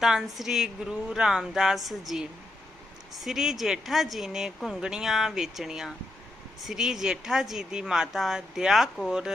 ਧੰਨ ਸ੍ਰੀ ਗੁਰੂ ਰਾਮਦਾਸ ਜੀ। ਸ੍ਰੀ ਜੇਠਾ ਜੀ ਨੇ ਘੁੰਗਣੀਆਂ ਵੇਚਣੀਆਂ। ਸ੍ਰੀ ਜੇਠਾ ਜੀ ਦੀ ਮਾਤਾ ਦਇਆ ਕੌਰ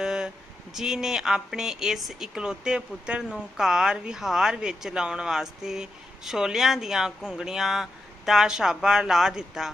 ਜੀ ਨੇ ਆਪਣੇ ਇਸ ਇਕਲੌਤੇ ਪੁੱਤਰ ਨੂੰ ਕਾਰ ਵਿਹਾਰ ਵਿੱਚ ਲਾਉਣ ਵਾਸਤੇ ਛੋਲਿਆਂ ਦੀਆਂ ਘੁੰਗਣੀਆਂ ਦਾ ਸ਼ਾਬਾ ਲਾ ਦਿੱਤਾ।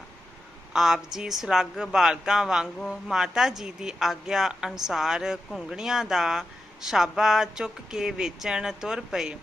ਆਪ ਜੀ ਸੁਲੱਗ ਬਾਲਕਾਂ ਵਾਂਗੂ ਮਾਤਾ ਜੀ ਦੀ ਆਗਿਆ ਅਨੁਸਾਰ ਘੁੰਗਣੀਆਂ ਦਾ ਸ਼ਾਬਾ ਚੁੱਕ ਕੇ ਵੇਚਣ ਤੁਰ ਪਏ।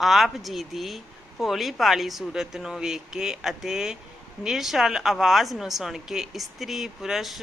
ਆਪ ਜੀ ਦੀ ਭੋਲੀ ਪਾਲੀ ਸੂਰਤ ਨੂੰ ਵੇਖ ਕੇ ਅਤੇ ਨਿਰਸ਼ਲ ਆਵਾਜ਼ ਨੂੰ ਸੁਣ ਕੇ ਇਸਤਰੀ ਪੁਰਸ਼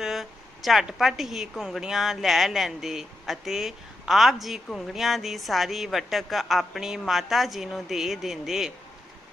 ਝਟਪਟ ਹੀ ਘੁੰਗਣੀਆਂ ਲੈ ਲੈਂਦੇ ਅਤੇ ਆਪ ਜੀ ਘੁੰਗੜੀਆਂ ਦੀ ਸਾਰੀ ਵਟਕ ਆਪਣੀ ਮਾਤਾ ਜੀ ਨੂੰ ਦੇ ਦਿੰਦੇ।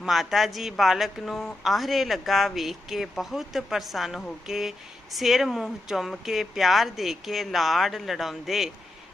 ਮਾਤਾ ਜੀ ਬਾਲਕ ਨੂੰ ਆਹਰੇ ਲੱਗਾ ਵੇਖ ਕੇ ਬਹੁਤ ਪ੍ਰਸੰਨ ਹੋ ਕੇ ਸਿਰ ਮੂੰਹ ਚੁੰਮ ਕੇ ਪਿਆਰ ਦੇ ਕੇ ਲਾੜ ਲੜਾਉਂਦੇ।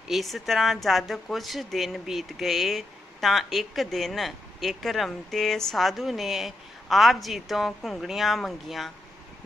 ਇਸ ਤਰ੍ਹਾਂ ਜਦ ਕੁਝ ਦਿਨ ਬੀਤ ਗਏ ਤਾਂ ਇੱਕ ਦਿਨ ਇੱਕ ਰਮਤੇ ਸਾਧੂ ਨੇ ਆਪ ਜੀ ਤੋਂ ਘੁੰਗੜੀਆਂ ਮੰਗੀਆਂ,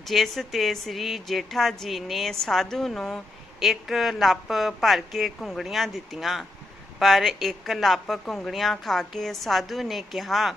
ਜਿਸ ਤੇ ਸ੍ਰੀ ਜੇਠਾ ਜੀ ਨੇ ਸਾਧੂ ਨੂੰ ਇੱਕ ਲੱਪ ਭਰ ਕੇ ਘੁੰਗੜੀਆਂ ਦਿੱਤੀਆਂ। ਪਰ ਇੱਕ ਲੱਪ ਘੁੰਗੜੀਆਂ ਖਾ ਕੇ ਸਾਧੂ ਨੇ ਕਿਹਾ,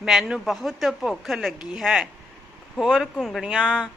ਮੈਨੂੰ ਬਹੁਤ ਭੁੱਖ ਲੱਗੀ ਹੈ, ਹੋਰ ਘੁੰਗੜੀਆਂ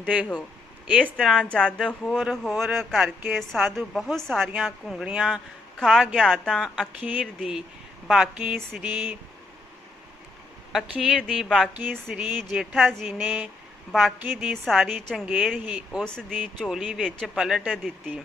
ਦੇਹੋ। ਇਸ ਤਰ੍ਹਾਂ ਜਦ ਹੋਰ ਹੋਰ ਕਰਕੇ ਸਾਧੂ ਬਹੁਤ ਸਾਰੀਆਂ ਘੁੰਗੜੀਆਂ ਖਾ ਗਿਆ ਤਾਂ ਅਖੀਰ ਦੀ ਬਾਕੀ ਸ੍ਰੀ, ਅਖੀਰ ਦੀ ਬਾਕੀ ਸ੍ਰੀ ਜੇਠਾ ਜੀ ਨੇ ਬਾਕੀ ਦੀ ਸਾਰੀ ਚੰਗੇਰ ਹੀ ਉਸ ਦੀ ਝੋਲੀ ਵਿੱਚ ਪਲਟ ਦਿੱਤੀ।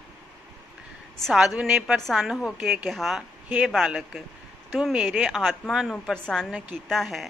ਸਾਧੂ ਨੇ ਪ੍ਰਸੰਨ ਹੋ ਕੇ ਕਿਹਾ हे ਬਾਲਕ, ਤੂੰ ਮੇਰੇ ਆਤਮਾ ਨੂੰ ਪ੍ਰਸੰਨ ਕੀਤਾ ਹੈ।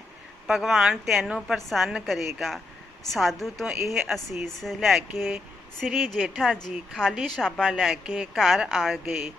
ਭਗਵਾਨ ਤੈਨੂੰ ਪ੍ਰਸੰਨ ਕਰੇਗਾ। ਸਾਧੂ ਤੋਂ ਇਹ ਅਸੀਸ ਲੈ ਕੇ ਸ੍ਰੀ ਜੇਠਾ ਜੀ ਖਾਲੀ ਸ਼ਾਬਾ ਲੈ ਕੇ ਘਰ ਆ ਗਏ।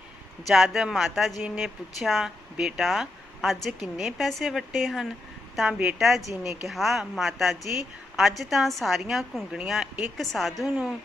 ਜਦ ਮਾਤਾ ਜੀ ਨੇ ਪੁੱਛਿਆ, ਬੇਟਾ, ਅੱਜ ਕਿੰਨੇ ਪੈਸੇ ਵੱਟੇ ਹਨ? ਤਾਂ ਬੇਟਾ ਜੀ ਨੇ ਕਿਹਾ, ਮਾਤਾ ਜੀ, ਅੱਜ ਤਾਂ ਸਾਰੀਆਂ ਘੁੰਗਣੀਆਂ ਇੱਕ ਸਾਧੂ ਨੂੰ,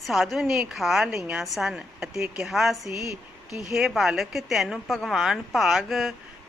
ਸਾਧੂ ਨੇ ਖਾ ਲਈਆਂ ਸਨ ਅਤੇ ਕਿਹਾ ਸੀ ਕਿ हे ਬਾਲਕ, ਤੈਨੂੰ ਭਗਵਾਨ ਭਾਗ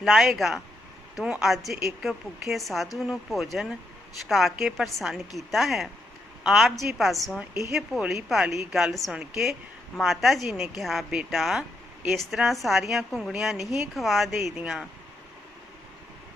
ਲਾਏਗਾ। ਤੂੰ ਅੱਜ ਇੱਕ ਭੁੱਖੇ ਸਾਧੂ ਨੂੰ ਭੋਜਨ ਛਕਾ ਕੇ ਪ੍ਰਸੰਨ ਕੀਤਾ ਹੈ। ਆਪ ਜੀ ਪਾਸੋਂ ਇਹ ਭੋਲੀ ਭਾਲੀ ਗੱਲ ਸੁਣ ਕੇ ਮਾਤਾ ਜੀ ਨੇ ਕਿਹਾ, ਬੇਟਾ, ਇਸ ਤਰ੍ਹਾਂ ਸਾਰੀਆਂ ਘੁੰਗੜੀਆਂ ਨਹੀਂ ਖਵਾ ਦੇਈਦੀਆਂ।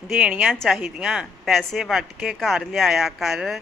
ਦੇਣੀਆਂ ਚਾਹੀਦੀਆਂ। ਪੈਸੇ ਵਟ ਕੇ ਘਰ ਲਿਆਇਆ ਕਰ।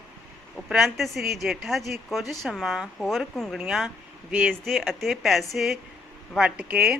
ਉਪਰੰਤ ਸ੍ਰੀ ਜੇਠਾ ਜੀ ਕੁਝ ਸਮਾਂ ਹੋਰ ਘੁੰਗੜੀਆਂ ਵੇਚਦੇ ਅਤੇ ਪੈਸੇ ਵਟ ਕੇ